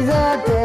ফেইজেতে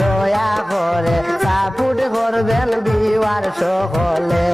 দয়া করে সাপুট করবেন বিওয়ার সকলে।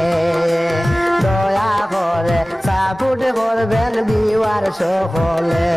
দয়া করে সাপুট করবেন বিওয়ার সকলে।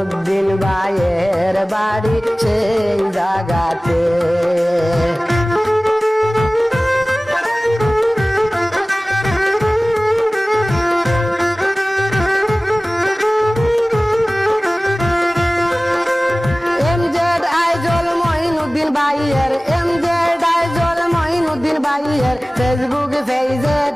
মইনুদ্দিন বাইয়ের বাড়ি সেই জায়গাতে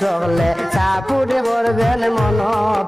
সকলে সাপুটে পড়বেন মন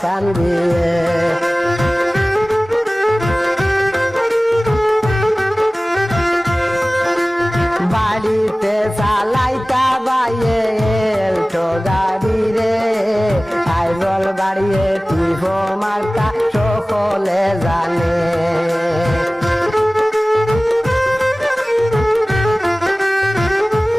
প্রাণ দিয়ে।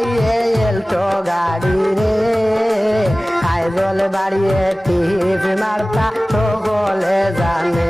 বাইয়ে এলটো গাড়ি রে। আইজল বাড়িয়ে টিপ মারতা বলে জানে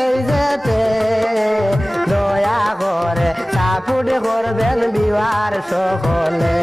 ফেসবুক পেজেতে দয়া করে সাপুট করবেন বিবাহ সকলে।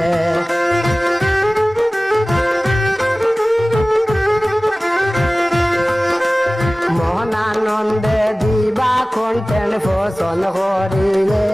মহানন্দে দিবা কন্টেন্ট পছন্দ করিলে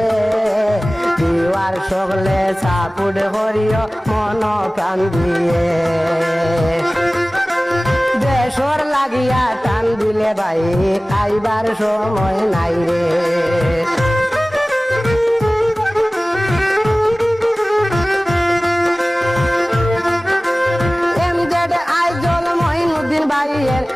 দিওয়ার সকলে সাপুট করিও, মন প্রাণ দিয়ে। দেশর লাগিয়া দিলে ভাই খাইবার সময় নাই রে।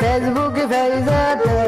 ফেসবুক পেজেতে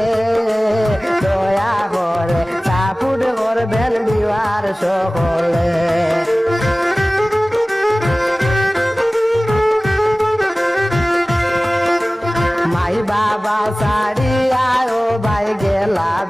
দয়া করে সাপুট করবেন বিবার সকলে।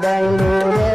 বেঙ্গুরে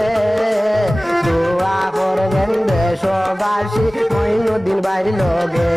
দোয়া করবেন দেশবাসী অন্য দিন বাইরে লগে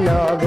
log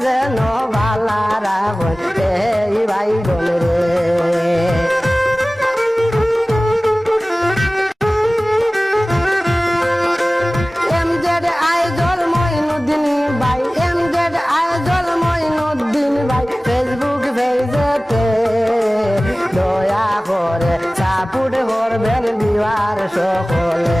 দয়া করে সাপুট করবেন বিবার সকলে।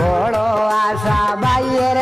বড় বাইয়ের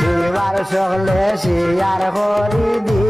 দিবার সকলে শিয়ার করি দিবা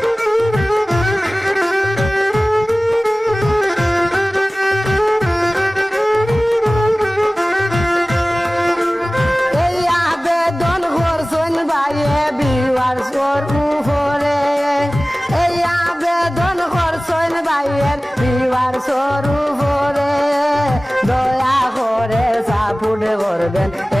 better than